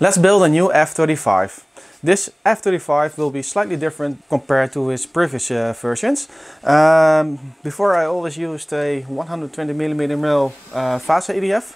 Let's build a new F-35. This F-35 will be slightly different compared to its previous uh, versions. Um, before I always used a 120mm mil uh, Vasa EDF,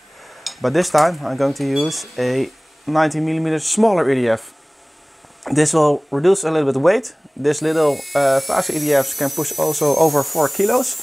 but this time I'm going to use a 90mm smaller EDF. This will reduce a little bit weight. This little uh, Vasa EDFs can push also over 4 kilos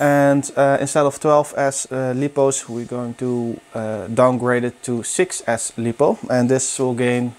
and uh, instead of 12S uh, LiPos we're going to uh, downgrade it to 6S LiPo. And this will gain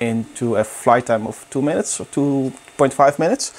into a flight time of 2 minutes or 2.5 minutes.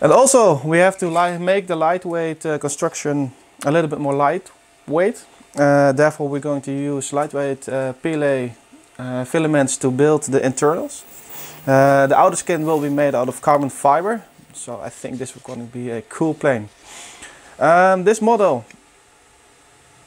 And also we have to make the lightweight uh, construction a little bit more lightweight. Uh, therefore we're going to use lightweight uh, PLA filaments to build the internals. The outer skin will be made out of carbon fiber so I think this is going to be a cool plane um, this model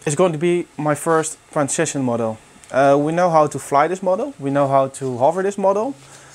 is going to be my first transition model. Uh, we know how to fly this model, we know how to hover this model.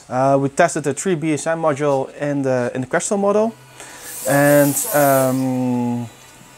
Uh, we tested the 3 BSM module in the, in the Crystal model and, um,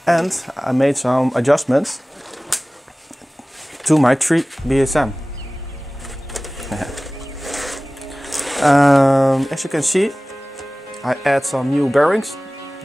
and I made some adjustments to my 3 BSM. um, as you can see, I add some new bearings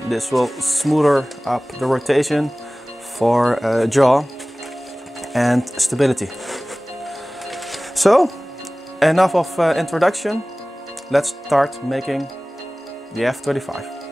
this will smoother up the rotation for uh, yaw and stability. So, enough of uh, introduction. Let's start making the F-35.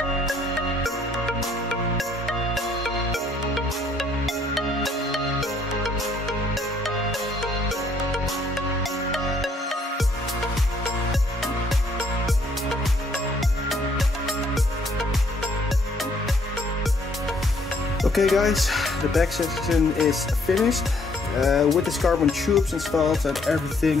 Okay guys, the back section is finished. Uh, with this carbon tubes installed and everything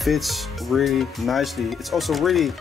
fits really nicely. It's also really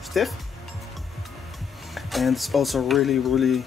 stiff and it's also really really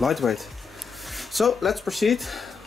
lightweight. So let's proceed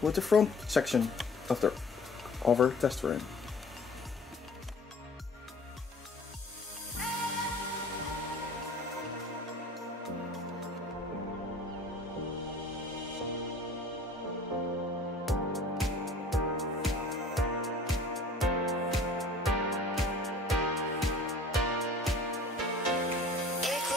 with the front section of the hover test frame.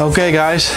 Okay guys,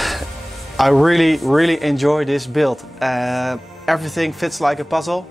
I really really enjoy this build. Uh, everything fits like a puzzle.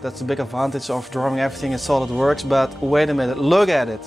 That's the big advantage of drawing everything in SolidWorks, but wait a minute, look at it.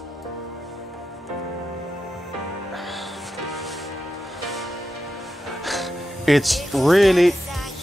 It's really,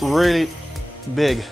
really big.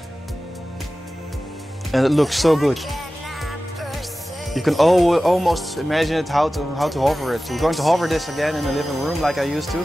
And it looks so good. You can al almost imagine it how to, how to hover it. We're going to hover this again in the living room like I used to.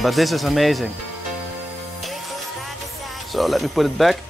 But this is amazing. So let me put it back.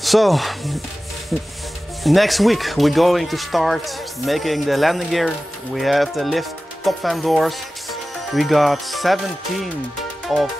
So next week we're going to start making the landing gear. We have the lift top fan doors. We got 17 of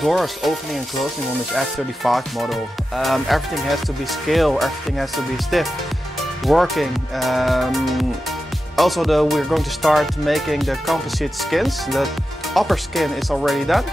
doors opening and closing on this F35 model. Um, everything has to be scale, everything has to be stiff, working. Um, also though we're going to start making the composite skins. The upper skin is already done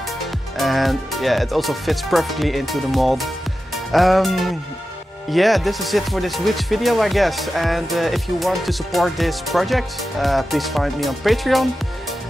and yeah it also fits perfectly into the mold. Um, yeah, this is it for this week's video I guess and uh, if you want to support this project uh, please find me on Patreon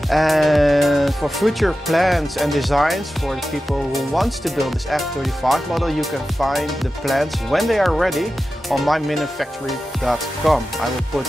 and for future plans and designs for the people who wants to build this F35 model, you can find the plans when they are ready on myminifactory.com. I will put,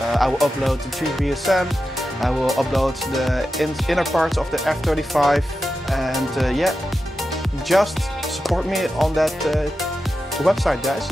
uh, I will upload the 3 BSM, I will upload the in inner parts of the F35 and uh, yeah, just support me on that uh, website guys.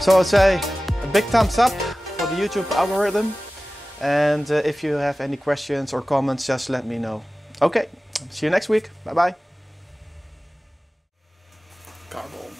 So I'd say a big thumbs up for the YouTube algorithm and uh, if you have any questions or comments, just let me know. Okay, see you next week. Bye bye. Carbon.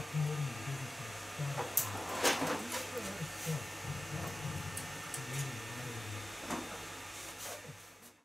曇りに出てきました。